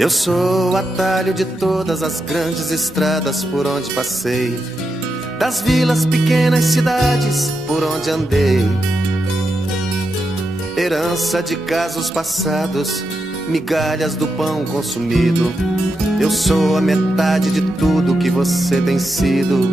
Eu sou o atalho de todas as grandes estradas por onde passei, das vilas, pequenas cidades por onde andei. Herança de casos passados, migalhas do pão consumido. Eu sou a metade de tudo que você tem sido.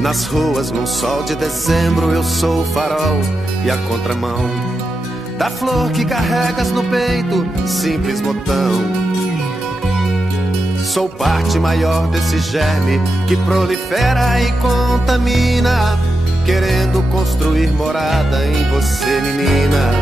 Nas ruas, num sol de dezembro, eu sou o farol e a contramão da flor que carregas no peito, simples botão. Sou parte maior desse germe que prolifera e contamina, querendo construir morada em você, menina,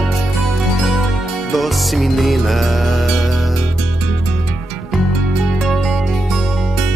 doce menina.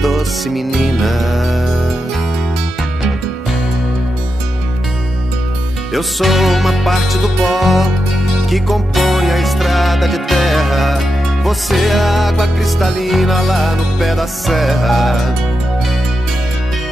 Doce menina. Eu sou uma parte do pó que compõe a estrada de terra. Você é a água cristalina lá no pé da serra.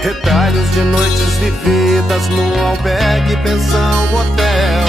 Retalhos de noites vividas num albergue, pensão, hotel.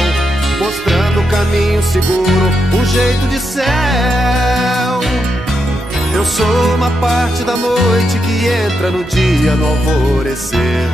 Mostrando o caminho seguro, um jeito de céu. Eu sou uma parte da noite que entra no dia no alvorecer.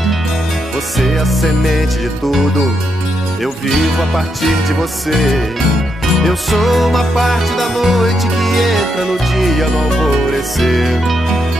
Você é a semente de tudo eu vivo a partir de você. Eu sou uma parte da noite que entra no dia no alvorecer.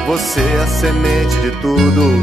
Você é a semente de tudo.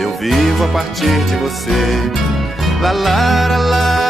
Eu vivo a partir de você. La la la la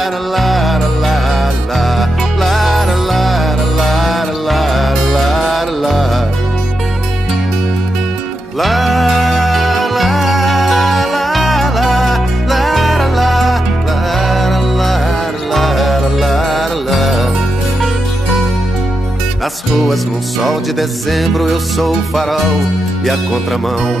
Nas ruas, num sol de dezembro, eu sou o farol e a contramão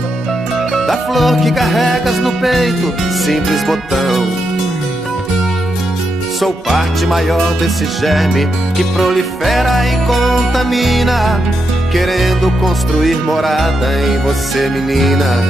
da flor que carregas no peito, simples botão. Sou parte maior desse germe que prolifera e contamina, querendo construir morada em você, menina,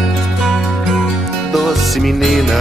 doce menina.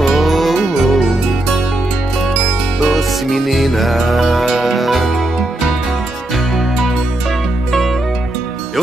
Oh, oh, doce menina.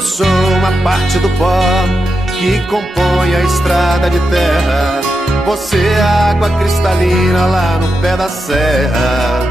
Sou uma parte do pó que compõe a estrada de terra. Você é água cristalina lá no pé da serra.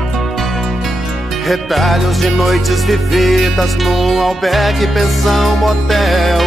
Retalhos de noites vividas num albergue, pensão, motel.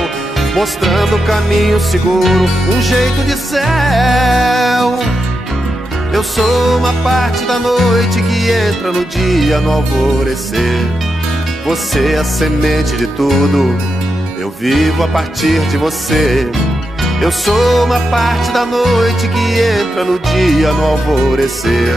Mostrando o caminho seguro, um jeito de céu. Eu sou uma parte da noite que entra no dia no alvorecer. Você é a semente de tudo. Eu vivo a partir de você. Eu sou uma parte da noite que entra no dia no alvorecer.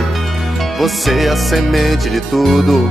Você é a semente de tudo.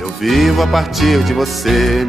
Eu vivo a partir de você.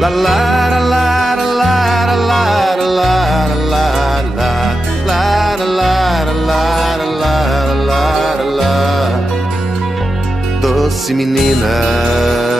La la la la la la la la la la la la la la la la doce menina.